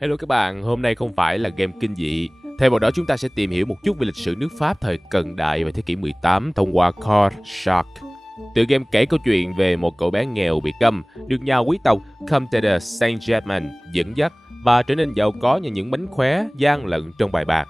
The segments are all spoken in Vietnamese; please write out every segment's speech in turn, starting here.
Hello các bạn, hôm nay không phải là game kinh dị. Thay vào đó chúng ta sẽ tìm hiểu một chút về lịch sử nước Pháp thời cận đại và thế kỷ 18 thông qua Card Shark. Tựa game kể câu chuyện về một cậu bé nghèo bị câm, được nhà quý tộc Comte de Saint-Germain dẫn dắt và trở nên giàu có nhờ những bánh khóe, gian lận trong bài bạc.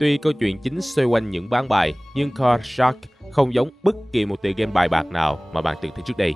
Tuy câu chuyện chính xoay quanh những bán bài, nhưng Card Shark không giống bất kỳ một tựa game bài bạc nào mà bạn từng thấy trước đây.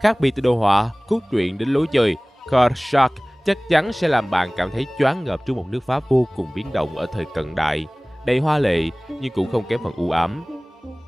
Khác biệt từ đồ họa, cốt truyện đến lối chơi, Card Shark chắc chắn sẽ làm bạn cảm thấy choáng ngợp trước một nước Pháp vô cùng biến động ở thời cận đại, đầy hoa lệ nhưng cũng không kém phần u ám.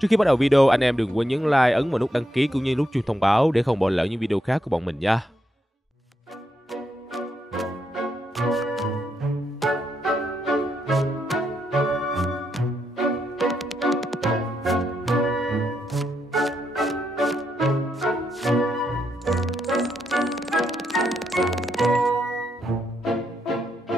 Trước khi bắt đầu video, anh em đừng quên nhấn like, ấn vào nút đăng ký cũng như nút chuông thông báo để không bỏ lỡ những video khác của bọn mình nha.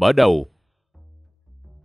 Mở đầu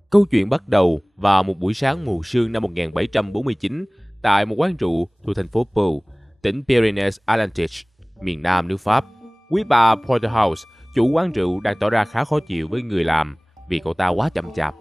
Câu chuyện bắt đầu vào một buổi sáng mùa sương năm 1749 tại một quán rượu thuộc thành phố Pau, tỉnh Pyrenees Atlantiques, miền Nam nước Pháp. Quý bà Porterhouse, chủ quán rượu đang tỏ ra khá khó chịu với người làm vì cậu ta quá chậm chạp.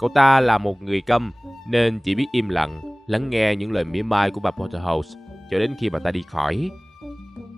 Cậu ta là một người câm nên chỉ biết im lặng, lắng nghe những lời mỉa mai của bà Porterhouse cho đến khi bà ta đi khỏi.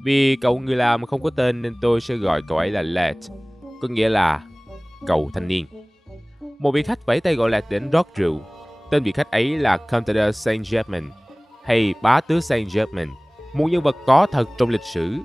Vì cậu người làm không có tên nên tôi sẽ gọi cậu ấy là Let, có nghĩa là cầu thanh niên. Một vị khách vẫy tay gọi lạc đến rót rượu. Tên vị khách ấy là Comte Saint-Germain hay Bá tước Saint-Germain, một nhân vật có thật trong lịch sử.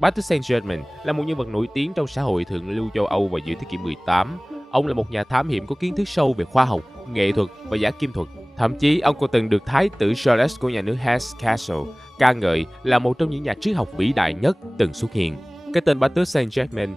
Bá tước Saint-Germain là một nhân vật nổi tiếng trong xã hội thượng lưu châu Âu vào giữa thế kỷ 18. Ông là một nhà thám hiểm có kiến thức sâu về khoa học, nghệ thuật và giả kim thuật. Thậm chí ông còn từng được thái tử Charles của nhà nước Hesse Castle ca ngợi là một trong những nhà triết học vĩ đại nhất từng xuất hiện. Cái tên Bá tước Saint-Germain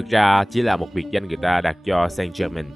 Thực ra chỉ là một biệt danh người ta đặt cho Saint Germain.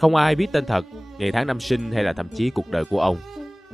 Không ai biết tên thật, ngày tháng năm sinh hay là thậm chí cuộc đời của ông.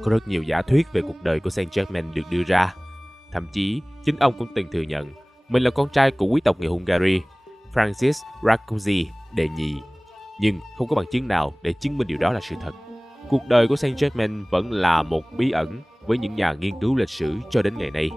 Có rất nhiều giả thuyết về cuộc đời của Saint Germain được đưa ra. Thậm chí, chính ông cũng từng thừa nhận mình là con trai của quý tộc người Hungary, Francis Rakuzi đệ nhị. Nhưng không có bằng chứng nào để chứng minh điều đó là sự thật. Cuộc đời của Saint Germain vẫn là một bí ẩn với những nhà nghiên cứu lịch sử cho đến ngày nay.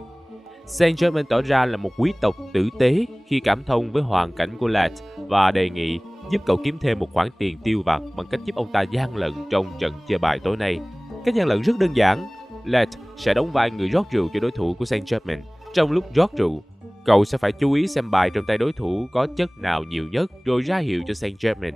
Saint Germain tỏ ra là một quý tộc tử tế khi cảm thông với hoàn cảnh của Lat và đề nghị giúp cậu kiếm thêm một khoản tiền tiêu vặt bằng cách giúp ông ta gian lận trong trận chơi bài tối nay. Cách gian lận rất đơn giản. Lat sẽ đóng vai người rót rượu cho đối thủ của Saint Germain. Trong lúc rót rượu, cậu sẽ phải chú ý xem bài trong tay đối thủ có chất nào nhiều nhất rồi ra hiệu cho Saint Germain.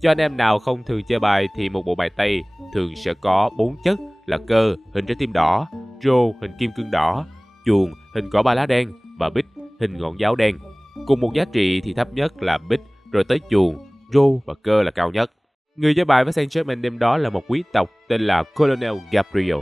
Cho anh em nào không thường chơi bài thì một bộ bài tây thường sẽ có bốn chất là cơ, hình trái tim đỏ, rô, hình kim cương đỏ, chuồng hình cỏ ba lá đen và bích hình ngọn giáo đen. Cùng một giá trị thì thấp nhất là bích, rồi tới chuồng, rô và cơ là cao nhất. Người chơi bài với Saint Germain đêm đó là một quý tộc tên là Colonel Gabriel.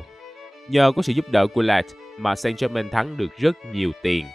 Nhờ có sự giúp đỡ của Lat mà Saint Germain thắng được rất nhiều tiền.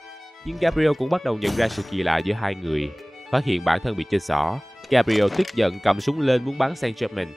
Nhưng Gabriel cũng bắt đầu nhận ra sự kỳ lạ giữa hai người. Phát hiện bản thân bị chơi xỏ, Gabriel tức giận cầm súng lên muốn bắn Saint Germain.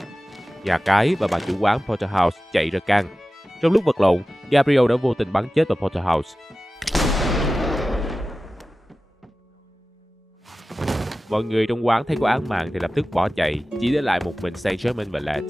Nhà cái và bà chủ quán Porterhouse chạy ra can. Trong lúc vật lộn, Gabriel đã vô tình bắn chết vào Porterhouse. Mọi người trong quán thấy có án mạng thì lập tức bỏ chạy, chỉ để lại một mình Saint Germain và Led.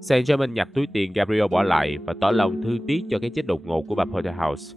Saint Germain nhặt túi tiền Gabriel bỏ lại và tỏ lòng thương tiếc cho cái chết đột ngột của bà Porterhouse.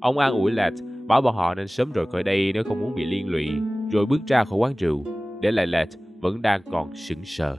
Ông an ủi Led, bảo bọn họ nên sớm rời khỏi đây nếu không muốn bị liên lụy, rồi bước ra khỏi quán rượu, để lại Led vẫn đang còn sững sờ.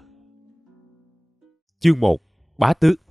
Chương 1 Bá tước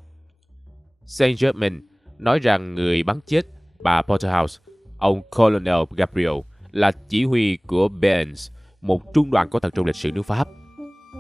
Saint Germain nói rằng người bắn chết bà Porterhouse, ông Colonel Gabriel, là chỉ huy của Benz, một trung đoàn có thật trong lịch sử nước Pháp.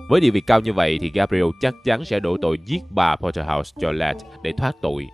Với địa vị cao như vậy thì Gabriel chắc chắn sẽ đổ tội giết bà Porterhouse cho Let để thoát tội.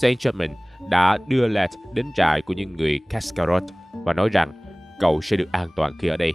Saint Germain đã đưa Let đến trại của những người Cascarot và nói rằng cậu sẽ được an toàn khi ở đây.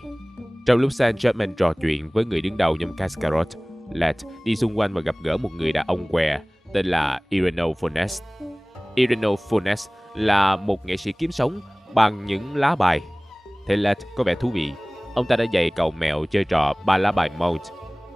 Trong lúc Saint Germain trò chuyện với người đứng đầu nhóm Cascarot, Let đi xung quanh và gặp gỡ một người đàn ông què tên là Ireno Funes. Ireno Funes là một nghệ sĩ kiếm sống bằng những lá bài. Thế là có vẻ thú vị. Ông ta đã dạy cậu mèo chơi trò ba lá bài Mount,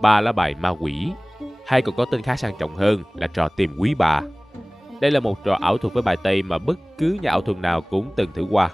ba lá bài ma quỷ, hay còn có tên khá sang trọng hơn là trò tìm quý bà. Đây là một trò ảo thuật với bài tây mà bất cứ nhà ảo thuật nào cũng từng thử qua.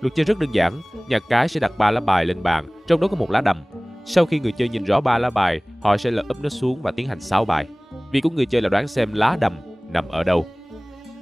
Luật chơi rất đơn giản, nhà cái sẽ đặt ba lá bài lên bàn, trong đó có một lá đầm. Sau khi người chơi nhìn rõ ba lá bài, họ sẽ lật úp nó xuống và tiến hành sáu bài. Việc của người chơi là đoán xem lá đầm nằm ở đâu.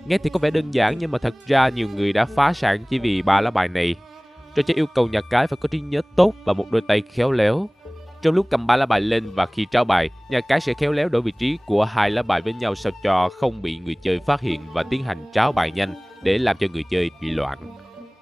Nghe thì có vẻ đơn giản nhưng mà thật ra nhiều người đã phá sản chỉ vì ba lá bài này. Trò chơi yêu cầu nhà cái phải có trí nhớ tốt và một đôi tay khéo léo. Trong lúc cầm ba lá bài lên và khi trao bài, nhà cái sẽ khéo léo đổi vị trí của hai lá bài với nhau sao cho không bị người chơi phát hiện và tiến hành trao bài nhanh để làm cho người chơi bị loạn.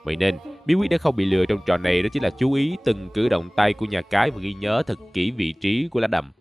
Vậy nên, bí quyết để không bị lừa trong trò này đó chính là chú ý từng cử động tay của nhà cái và ghi nhớ thật kỹ vị trí của lá đầm.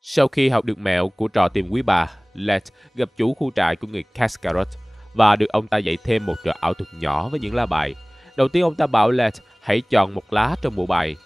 Sau khi học được mẹo của trò tìm quý bà, Let gặp chủ khu trại của người Cascarot và được ông ta dạy thêm một trò ảo thuật nhỏ với những lá bài. Đầu tiên ông ta bảo Let hãy chọn một lá trong bộ bài,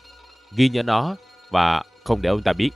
ghi nhớ nó và không để ông ta biết.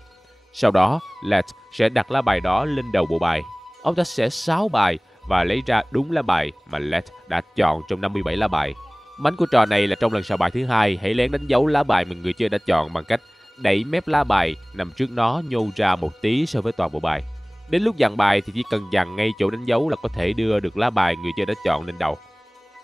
Sau đó, Let sẽ đặt lá bài đó lên đầu bộ bài. Ông ta sẽ sáo bài và lấy ra đúng lá bài mà Let đã chọn trong 57 lá bài. Mánh của trò này là trong lần sào bài thứ hai, hãy lén đánh dấu lá bài mà người chơi đã chọn bằng cách đẩy mép lá bài nằm trước nó nhô ra một tí so với toàn bộ bài. Đến lúc dàn bài thì chỉ cần dàn ngay chỗ đánh dấu là có thể đưa được lá bài người chơi đã chọn lên đầu.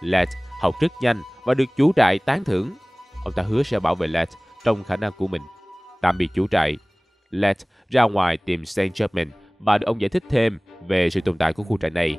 Let học rất nhanh và được chủ trại tán thưởng. Ông ta hứa sẽ bảo vệ Let trong khả năng của mình. Tạm biệt chủ trại. Let ra ngoài tìm Saint Germain và được ông giải thích thêm về sự tồn tại của khu trại này.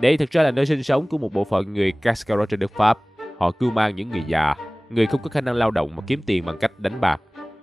Đây thực ra là nơi sinh sống của một bộ phận người Cascarot trên nước Pháp. Họ cưu mang những người già, người không có khả năng lao động mà kiếm tiền bằng cách đánh bạc.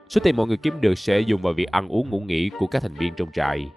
Số tiền mọi người kiếm được sẽ dùng vào việc ăn uống ngủ nghỉ của các thành viên trong trại.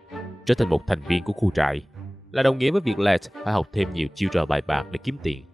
Trở thành một thành viên của khu trại là đồng nghĩa với việc Let phải học thêm nhiều chiêu trò bài bạc để kiếm tiền.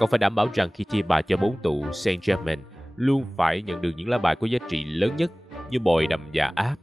Cậu phải đảm bảo rằng khi chia bài cho bốn tụ Saint Germain luôn phải nhận được những lá bài có giá trị lớn nhất như bồi đầm và áp.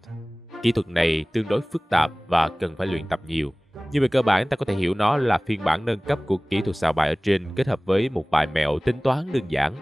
Kỹ thuật này tương đối phức tạp và cần phải luyện tập nhiều. Nhưng về cơ bản ta có thể hiểu nó là phiên bản nâng cấp của kỹ thuật xào bài ở trên kết hợp với một vài mẹo tính toán đơn giản.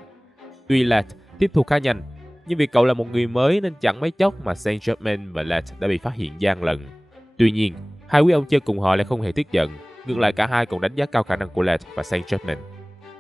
Tuy Let tiếp thu khá nhanh, nhưng vì cậu là một người mới nên chẳng mấy chốc mà Saint Germain và Let đã bị phát hiện gian lận. Tuy nhiên, hai quý ông chơi cùng họ lại không hề tiếc giận, ngược lại cả hai còn đánh giá cao khả năng của Let và Saint Germain.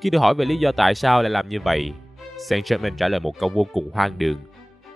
Khi được hỏi về lý do tại sao lại làm như vậy, Saint Germain trả lời một câu vô cùng hoang đường,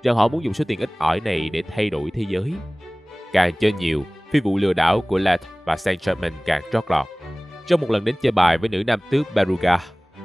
rằng họ muốn dùng số tiền ít ỏi này để thay đổi thế giới. Càng chơi nhiều, phi vụ lừa đảo của Lat và Saint Germain càng trót lọt. Trong một lần đến chơi bài với nữ nam tước Beruga,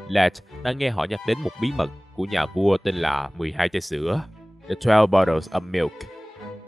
Lat đã nghe họ nhắc đến một bí mật của nhà vua tên là 12 chai sữa, The 12 Bottles of Milk.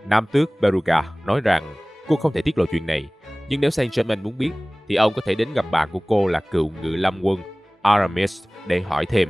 Nam tước Beruga nói rằng cô không thể tiết lộ chuyện này, nhưng nếu Saint Germain muốn biết, thì ông có thể đến gặp bạn của cô là cựu ngự lâm quân Aramis để hỏi thêm.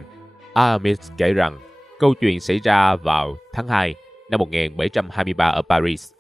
Aramis kể rằng câu chuyện xảy ra vào tháng 2 năm 1723 ở Paris,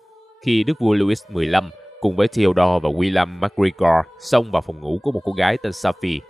khi đức vua Louis XV cùng với Theodore và William MacGregor xông vào phòng ngủ của một cô gái tên Sophie.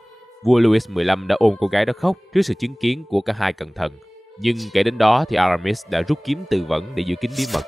Vua Louis XV đã ôm cô gái đó khóc trước sự chứng kiến của cả hai cẩn thận. Nhưng kể đến đó thì Aramis đã rút kiếm từ vấn để giữ kín bí mật.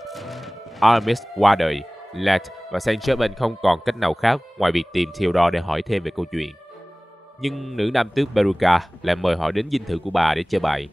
Aramis qua đời, Let và Saint Germain không còn cách nào khác ngoài việc tìm Theodore để hỏi thêm về câu chuyện. Nhưng nữ nam tước Beruka lại mời họ đến dinh thự của bà để chơi bài.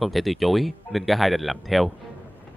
Không thể từ chối nên cả hai đành làm theo.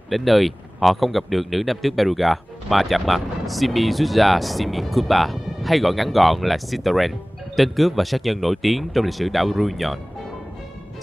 Đến nơi, họ không gặp được nữ nam tước Beruga mà chạm mặt Simizuza Simikuba hay gọi ngắn gọn là Citaren, tên cướp và sát nhân nổi tiếng trong lịch sử đảo Ruyon.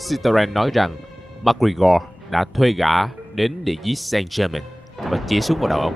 Citaren nói rằng MacGregor đã thuê gã đến để giết Saint Germain và chỉ xuống vào đầu ông.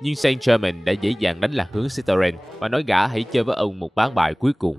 Nhưng Saint Germain đã dễ dàng đánh lạc hướng Citroen và nói gã hãy chơi với ông một ván bài cuối cùng.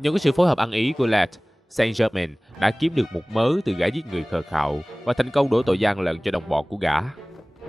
Nhờ có sự phối hợp ăn ý của Lat, Saint Germain đã kiếm được một mớ từ gã giết người khờ khạo và thành công đổ tội gian lận cho đồng bọn của gã.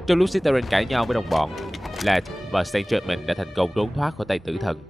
Trong lúc Citroen cãi nhau với đồng bọn, Lat và Saint Germain đã thành công trốn thoát khỏi tay tử thần.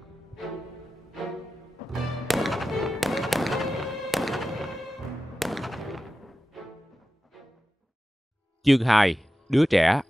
Chương 2 Đứa trẻ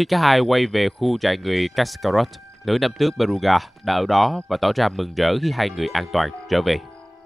khi cả hai quay về khu trại người Cascarot, nữ nam tước Beruga đã ở đó và tỏ ra mừng rỡ khi hai người an toàn trở về.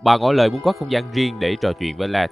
Bà ngỏ lời muốn có không gian riêng để trò chuyện với Lad.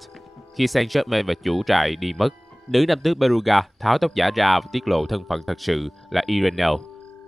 Khi Saint Germain và chủ trại đi mất, nữ nam tước Beruga tháo tóc giả ra và tiết lộ thân phận thật sự là Irenel,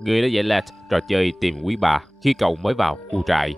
người đã dạy Lad trò chơi tìm quý bà khi cậu mới vào khu trại.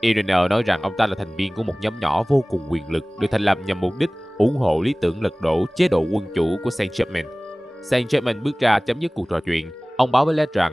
Irenel nói rằng ông ta là thành viên của một nhóm nhỏ vô cùng quyền lực được thành lập nhằm mục đích ủng hộ lý tưởng lật đổ chế độ quân chủ của Saint Germain. Saint Germain bước ra chấm dứt cuộc trò chuyện. Ông báo với Led rằng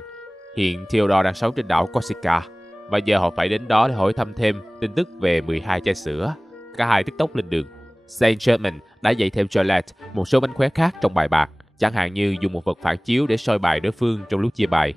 hiện Theodore đang sống trên đảo Corsica và giờ họ phải đến đó để hỏi thăm thêm tin tức về 12 chai sữa. Cả hai tức tốc lên đường. Saint Germain đã dạy thêm cho Led một số bánh khóe khác trong bài bạc, chẳng hạn như dùng một vật phản chiếu để soi bài đối phương trong lúc chia bài.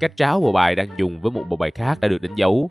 Cách tráo bộ bài đang dùng với một bộ bài khác đã được đánh dấu.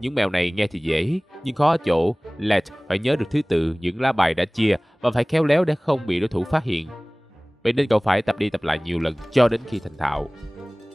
Những mèo này nghe thì dễ, nhưng khó ở chỗ Led phải nhớ được thứ tự những lá bài đã chia và phải khéo léo để không bị đối thủ phát hiện. Vậy nên cậu phải tập đi tập lại nhiều lần cho đến khi thành thạo.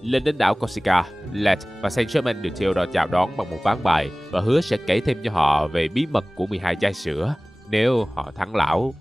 Lên đến đảo Corsica, Let và Saint Germain được Theodore chào đón bằng một ván bài và hứa sẽ kể thêm cho họ về bí mật của 12 chai sữa nếu họ thắng lão.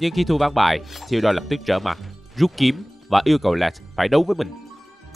Nhưng khi thua ván bài, Theodore lập tức trở mặt, rút kiếm và yêu cầu Let phải đấu với mình.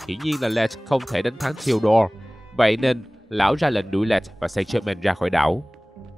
Hiển nhiên là Let không thể đánh thắng Theodore, vậy nên lão ra lệnh đuổi Let và Saint Germain ra khỏi đảo.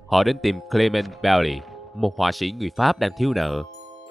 Họ đến tìm Clement Bailey, một họa sĩ người Pháp đang thiếu nợ.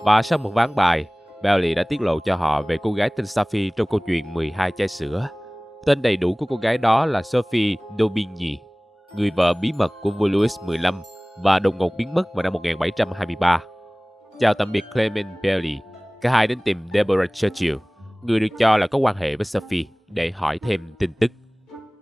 Và sau một ván bài, Bailey đã tiết lộ cho họ về cô gái tên Safi trong câu chuyện 12 chai sữa. Tên đầy đủ của cô gái đó là Sophie Daubigny, người vợ bí mật của vua Louis XV và đột ngột biến mất vào năm 1723. Chào tạm biệt Clement Bailey, cả hai đến tìm Deborah Churchill, người được cho là có quan hệ với Sophie, để hỏi thêm tin tức.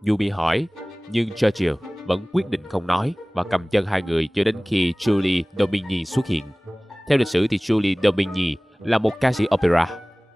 Dù bị hỏi, nhưng Churchill vẫn quyết định không nói và cầm chân hai người cho đến khi Julie Daubigny xuất hiện. Theo lịch sử thì Julie Daubigny là một ca sĩ opera,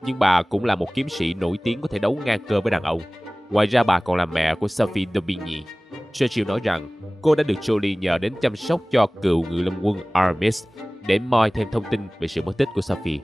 nhưng bà cũng là một kiếm sĩ nổi tiếng có thể đấu ngang cơ với đàn ông. Ngoài ra bà còn là mẹ của Sophie Daubigny. Churchill nói rằng cô đã được Jolie nhờ đến chăm sóc cho cựu ngự lâm quân Aramis để moi thêm thông tin về sự mất tích của Sophie.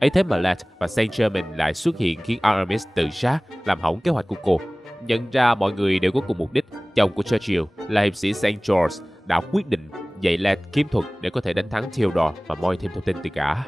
Ấy thế mà Lett và Saint Germain lại xuất hiện khiến Aramis tự sát, làm hỏng kế hoạch của cô. Nhận ra mọi người đều có cùng mục đích, chồng của Churchill là hiệp sĩ Saint George đã quyết định dạy Lett kiếm thuật để có thể đánh thắng Theodore và moi thêm thông tin từ cả.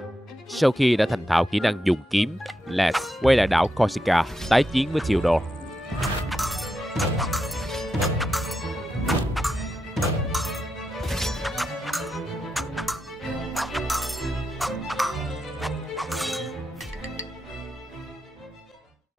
Sau khi đã thành thạo kỹ năng dùng kiếm, Lett quay lại đảo Corsica tái chiến với Theodore.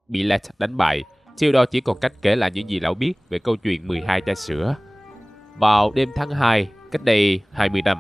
Bị Lett đánh bại, Theodore chỉ còn cách kể lại những gì lão biết về câu chuyện 12 chai sữa. Vào đêm tháng 2, cách đây 20 năm,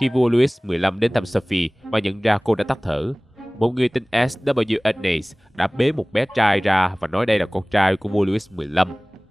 khi vua Louis XV đến thăm Sophie và nhận ra cô đã tắt thở, một người tên S.W. Ednes đã bế một bé trai ra và nói đây là con trai của vua Louis XV.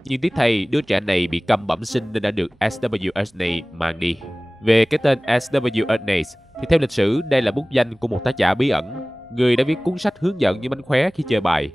Nhưng tiếc thay, đứa trẻ này bị câm bẩm sinh nên đã được S.W. Ednes mang đi. Về cái tên S.W. Ednes, thì theo lịch sử, đây là bút danh của một tác giả bí ẩn, người đã viết cuốn sách hướng dẫn những mánh khóe khi chơi bài.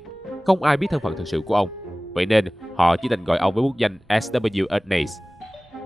Không ai biết thân phận thực sự của ông, vậy nên họ chỉ đành gọi ông với bút danh S.W. Ednes.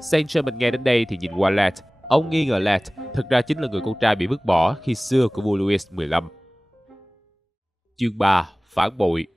Saint Germain nghe đến đây thì nhìn qua Lett Ông nghi ngờ Lett thực ra chính là người con trai bị vứt bỏ khi xưa của vua Louis XV. Chương 3. Phản bội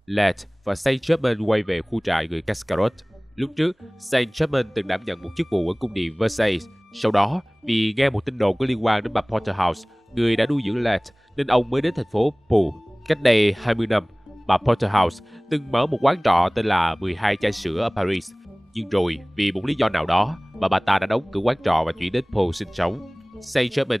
Lett và Saint Germain quay về khu trại người Cascarot. Lúc trước, Saint Germain từng đảm nhận một chức vụ ở cung điện Versailles. Sau đó, vì nghe một tin đồn có liên quan đến bà Porterhouse, người đã nuôi dưỡng Lett, nên ông mới đến thành phố Pau. Cách đây 20 năm, bà Porterhouse từng mở một quán trọ tên là 12 chai sữa ở Paris – nhưng rồi, vì một lý do nào đó, mà bà ta đã đóng cửa quán trọ và chuyển đến Paul sinh sống. Saint Germain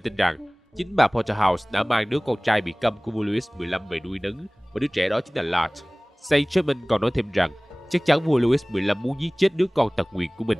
tin rằng chính bà Porterhouse đã mang đứa con trai bị câm của vua Louis XV về nuôi nấng và đứa trẻ đó chính là Lart. Saint Germain còn nói thêm rằng chắc chắn vua Louis XV muốn giết chết đứa con tật nguyền của mình.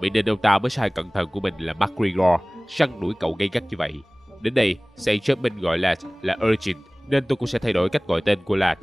Vậy nên ông ta mới sai cẩn thận của mình là MacGregor săn đuổi cậu gây gắt như vậy. Đến đây, Saint Germain gọi Lat là Urchin, nên tôi cũng sẽ thay đổi cách gọi tên của Lat.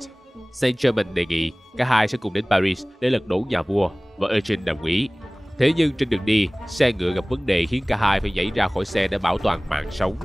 Saint Germain đề nghị cả hai sẽ cùng đến Paris để lật đổ nhà vua và Urgent đồng ý. Thế nhưng trên đường đi, xe ngựa gặp vấn đề khiến cả hai phải nhảy ra khỏi xe để bảo toàn mạng sống.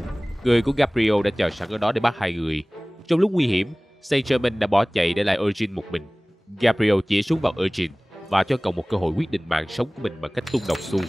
Người của Gabriel đã chờ sẵn ở đó để bắt hai người. Trong lúc nguy hiểm, Saint Germain đã bỏ chạy để lại Eugene một mình. Gabriel chỉ xuống vào Eugene và cho cậu một cơ hội quyết định mạng sống của mình bằng cách tung độc xu.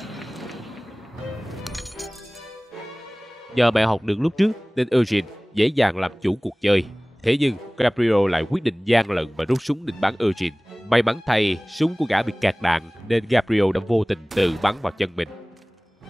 Nhờ mẹ học được lúc trước nên Eugene dễ dàng làm chủ cuộc chơi. Thế nhưng Gabriel lại quyết định gian lận và rút súng định bắn Eugene May mắn thay, súng của gã bị kẹt đạn nên Gabriel đã vô tình tự bắn vào chân mình.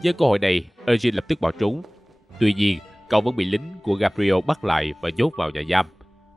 Nhân cơ hội này, Eugene lập tức bỏ trốn. Tuy nhiên, cậu vẫn bị lính của Gabriel bắt lại và nhốt vào nhà giam.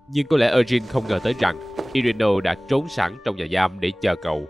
Nhưng có lẽ Eugene không ngờ tới rằng Ireno đã trốn sẵn trong nhà giam để chờ cậu.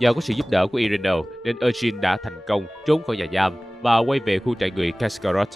Nhờ có sự giúp đỡ của Ireno nên Eugene đã thành công trốn khỏi nhà giam và quay về khu trại người Cascarot.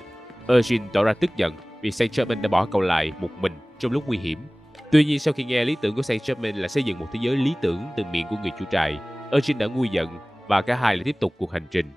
Eugene tỏ ra tức giận vì Saint Germain đã bỏ cậu lại một mình trong lúc nguy hiểm Tuy nhiên sau khi nghe lý tưởng của Saint Germain là xây dựng một thế giới lý tưởng từ miệng của người chủ trại, Eugene đã nguôi giận và cả hai lại tiếp tục cuộc hành trình.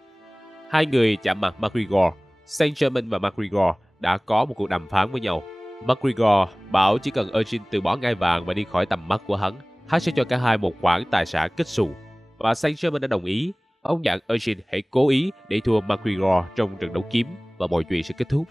Hai người chạm mặt MacGregor. Saint Germain và MacGregor đã có một cuộc đàm phán với nhau. MacGregor bảo chỉ cần Eugene từ bỏ ngai vàng và đi khỏi tầm mắt của hắn, hắn sẽ cho cả hai một khoản tài sản kết xù. Và Saint Germain đã đồng ý. Ông dặn Eugene hãy cố ý để thua MacGregor trong trận đấu kiếm và mọi chuyện sẽ kết thúc.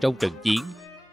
Trong trận chiến,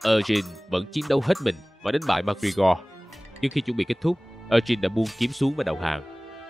Eugene vẫn chiến đấu hết mình và đánh bại McGregor. Nhưng khi chuẩn bị kết thúc, Eugene đã buông kiếm xuống và đầu hàng.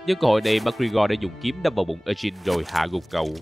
Nhân cơ hội này, McGregor đã dùng kiếm đâm vào bụng Eugene rồi hạ gục cậu.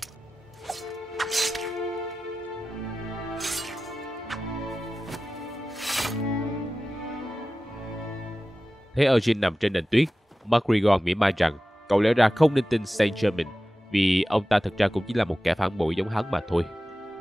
Thấy Eugene nằm trên nền tuyết, McGregor mỉa mai rằng cậu lẽ ra không nên tin Saint Germain vì ông ta thật ra cũng chỉ là một kẻ phản bội giống hắn mà thôi.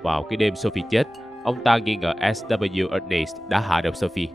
Vào cái đêm Sophie chết, ông ta nghi ngờ S.W. Ernest đã hạ độc Sophie.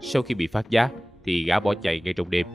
Sau khi bị phát giác, thì gã bỏ chạy ngay trong đêm.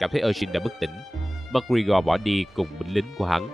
Cảm thấy Eugene đã bất tỉnh, McGregor bỏ đi cùng binh lính của hắn,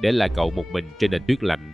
để lại cậu một mình trên nền tuyết lạnh.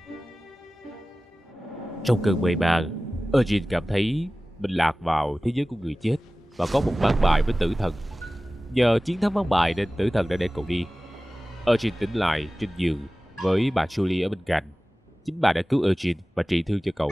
Trong cơn mê man, Eugene cảm thấy mình lạc vào thế giới của người chết và có một ván bài với tử thần. Nhờ chiến thắng ván bài nên tử thần đã để cậu đi. Eugene tỉnh lại trên giường với bà Julie ở bên cạnh. Chính bà đã cứu Eugene và trị thương cho cậu.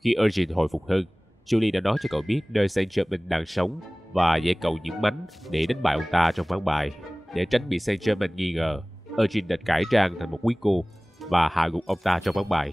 Khi Eugene hồi phục hơn, Julie đã nói cho cậu biết nơi Saint Germain đang sống và dạy cậu những mánh để đánh bại ông ta trong ván bài. Để tránh bị Saint Germain nghi ngờ, Eugene đã cải trang thành một quý cô và hạ gục ông ta trong ván bài.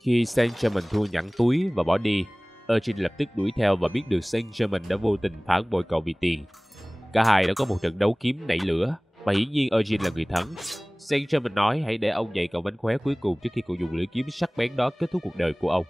Khi Saint Germain thua nhẵn túi và bỏ đi, Eugene lập tức đuổi theo và biết được Saint Germain đã vô tình phản bội cậu vì tiền. Cả hai đã có một trận đấu kiếm nảy lửa và hiển nhiên Eugene là người thắng. Saint Germain nói hãy để ông dạy cậu bánh khóe cuối cùng trước khi cậu dùng lưỡi kiếm sắc bén đó kết thúc cuộc đời của ông.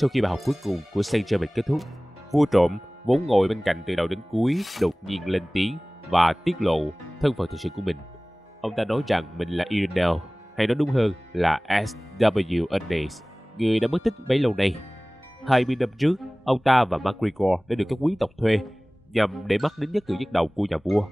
Sau khi bài học cuối cùng của Saint Germain kết thúc, vua trộm vốn ngồi bên cạnh từ đầu đến cuối đột nhiên lên tiếng và tiết lộ thân phận thực sự của mình. Ông ta nói rằng mình là Irinel, hay nói đúng hơn là S.W. Ernest, người đã mất tích bấy lâu nay. 20 năm trước, ông ta và MacGregor đã được các quý tộc thuê nhằm để bắt đến nhất cử nhất động của nhà vua.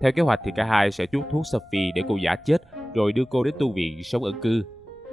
Theo kế hoạch thì cả hai sẽ chuốt thuốc Sophie để cô giả chết rồi đưa cô đến tu viện sống ẩn cư.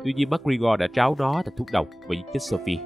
Tuy nhiên McGregor đã tráo nó thành thuốc độc và giết chết Sophie.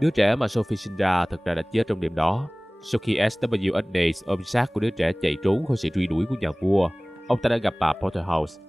Đứa trẻ mà Sophie sinh ra thật ra đã chết trong đêm đó. Sau khi S.W. Ernest ôm xác của đứa trẻ chạy trốn khỏi sự truy đuổi của nhà vua, ông ta đã gặp bà Porterhouse.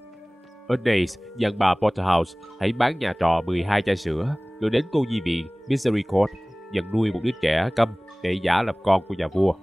Ernest dặn bà Porterhouse hãy bán nhà trọ 12 chai sữa, rồi đến cô di viện Misericord nhận nuôi một đứa trẻ câm để giả làm con của nhà vua.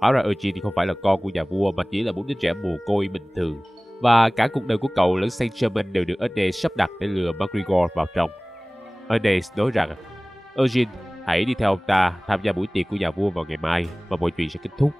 Hóa ra Eugene thì không phải là con của nhà vua mà chỉ là một đứa trẻ mồ côi bình thường. Và cả cuộc đời của cậu lẫn Saint Germain đều được Ernest sắp đặt để lừa McGregor vào trong. Ernest nói rằng Eugene hãy đi theo ông ta tham gia buổi tiệc của nhà vua vào ngày mai và mọi chuyện sẽ kết thúc.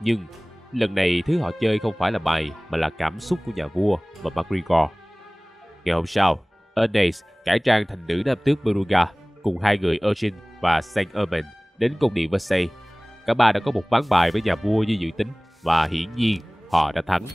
Nhưng lần này thứ họ chơi không phải là bài mà là cảm xúc của nhà vua và McGregor. Ngày hôm sau, Ernest cải trang thành nữ nam tước Beruga cùng hai người Eugene và Saint Urban đến cung điện Versailles. Cả ba đã có một ván bài với nhà vua như dự tính và hiển nhiên họ đã thắng.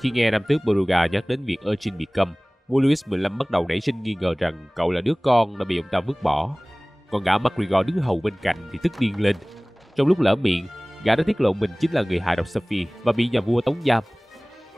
Khi nghe nam tước Beruga nhắc đến việc Urchin bị câm, vua Louis XV bắt đầu nảy sinh nghi ngờ rằng cậu là đứa con đã bị ông ta vứt bỏ. Còn gã MacGregor đứng hầu bên cạnh thì tức điên lên. Trong lúc lỡ miệng, gã đã tiết lộ mình chính là người hại độc Sophie và bị nhà vua tống giam.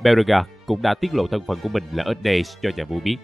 Beruga cũng đã tiết lộ thân phận của mình là Ernest cho nhà vua biết.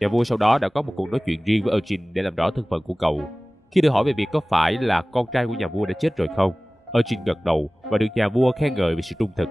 Nhà vua sau đó đã có một cuộc nói chuyện riêng với Eugene để làm rõ thân phận của cậu. Khi được hỏi về việc có phải là con trai của nhà vua đã chết rồi không, Eugene gật đầu và được nhà vua khen ngợi về sự trung thực.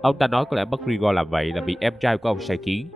Ông ta nói có lẽ McGregor làm vậy là vì em trai của ông sai khiến.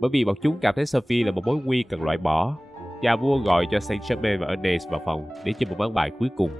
Bởi vì bọn chúng cảm thấy Sophie là một mối nguy cần loại bỏ. Nhà vua gọi cho Saint Germain và Ernest vào phòng để chơi một ván bài cuối cùng.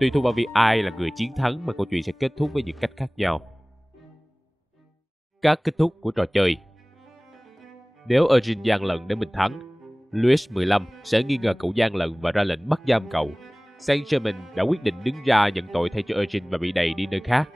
Tùy thuộc vào việc ai là người chiến thắng mà câu chuyện sẽ kết thúc với những cách khác nhau. Các kết thúc của trò chơi Nếu Eugene gian lận để mình thắng, Louis 15 sẽ nghi ngờ cậu gian lận và ra lệnh bắt giam cậu. Saint Germain đã quyết định đứng ra nhận tội thay cho Eugene và bị đẩy đi nơi khác.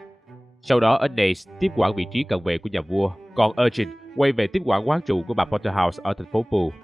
Sau đó Ernest tiếp quản vị trí cận vệ của nhà vua, còn Eugene quay về tiếp quản quán trụ của bà Porterhouse ở thành phố Poole.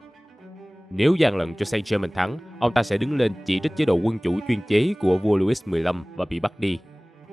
Nếu gian lận cho Saint Germain thắng, ông ta sẽ đứng lên chỉ trích chế độ quân chủ chuyên chế của vua Louis XV và bị bắt đi.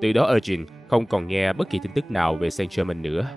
Từ đó Eugene không còn nghe bất kỳ tin tức nào về Saint Germain nữa.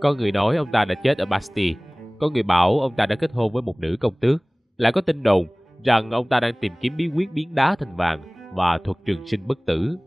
Có người nói ông ta đã chết ở Bastille, có người bảo ông ta đã kết hôn với một nữ công tước. Lại có tin đồn rằng ông ta đang tìm kiếm bí quyết biến đá thành vàng và thuật trường sinh bất tử.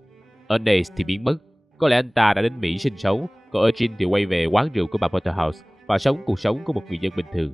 Ernest thì biến mất. Có lẽ anh ta đã đến Mỹ sinh sống, còn Eugene thì quay về quán rượu của bà Porterhouse và sống cuộc sống của một người dân bình thường.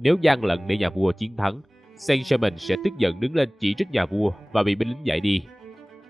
Nếu gian lận để nhà vua chiến thắng, Saint Germain sẽ tức giận đứng lên chỉ trích nhà vua và bị binh lính giải đi.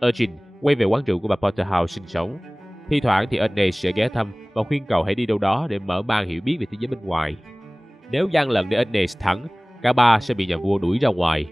Eugene quay về quán rượu của bà Porterhouse sinh sống. Thi thoảng thì Ernest sẽ ghé thăm và khuyên cậu hãy đi đâu đó để mở mang hiểu biết về thế giới bên ngoài. Nếu gian lận để Ernest thắng, cả ba sẽ bị nhà vua đuổi ra ngoài.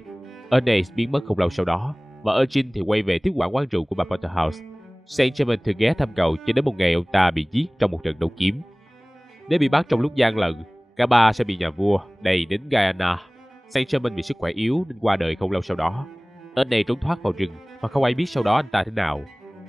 Ernest biến mất không lâu sau đó, và Eugene thì quay về tiếp quản quán rượu của bà Porterhouse. Saint Germain thường ghé thăm cậu cho đến một ngày ông ta bị giết trong một trận đấu kiếm. Nếu bị bắt trong lúc gian lận, cả ba sẽ bị nhà vua đầy đến Guyana. Saint Germain bị sức khỏe yếu nên qua đời không lâu sau đó. Tên này trốn thoát vào rừng và không ai biết sau đó anh ta thế nào.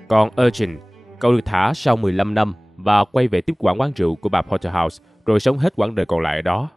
Còn Urgent, cậu được thả sau 15 năm và quay về tiếp quản quán rượu của bà Porterhouse rồi sống hết quãng đời còn lại ở đó.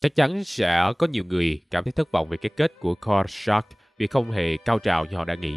Chắc chắn sẽ có nhiều người cảm thấy thất vọng về cái kết của Core Shark vì không hề cao trào như họ đã nghĩ.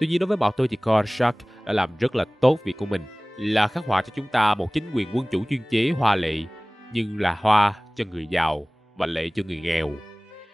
Tuy nhiên đối với bọn tôi thì Core Shark đã làm rất là tốt việc của mình là khắc họa cho chúng ta một chính quyền quân chủ chuyên chế hoa lệ nhưng là hoa cho người giàu và lệ cho người nghèo.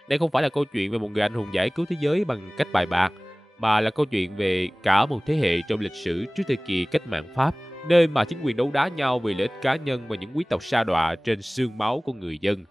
Đây không phải là câu chuyện về một người anh hùng giải cứu thế giới bằng cách bài bạc, mà là câu chuyện về cả một thế hệ trong lịch sử trước thời kỳ cách mạng Pháp, nơi mà chính quyền đấu đá nhau vì lợi ích cá nhân và những quý tộc sa đọa trên xương máu của người dân.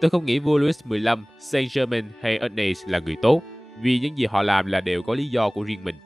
Tôi không nghĩ vua Louis XV, Saint-Germain hay Ernest là người tốt, vì những gì họ làm là đều có lý do của riêng mình.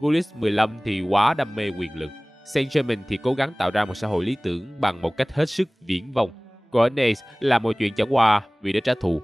Willis 15 thì quá đam mê quyền lực, Saint-Germain thì cố gắng tạo ra một xã hội lý tưởng bằng một cách hết sức viễn vông. Còn Ernest là một chuyện chẳng qua vì để trả thù.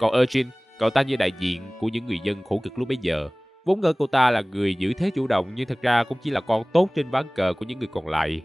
Còn Eugene, cậu ta như đại diện của những người dân khổ cực lúc bấy giờ. Vốn ngờ cậu ta là người giữ thế chủ động nhưng thật ra cũng chỉ là con tốt trên ván cờ của những người còn lại.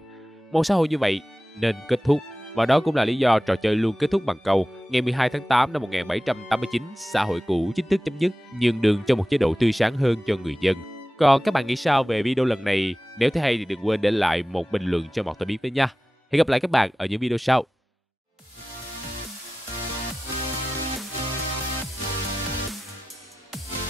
Một xã hội như vậy nên kết thúc. Và đó cũng là lý do trò chơi luôn kết thúc bằng câu ngày 12 tháng 8 năm 1789, xã hội cũ chính thức chấm dứt, nhường đường cho một chế độ tươi sáng hơn cho người dân. Còn các bạn nghĩ sao về video lần này? Nếu thấy hay thì đừng quên để lại một bình luận cho mọi tôi biết với nha. Hẹn gặp lại các bạn ở những video sau.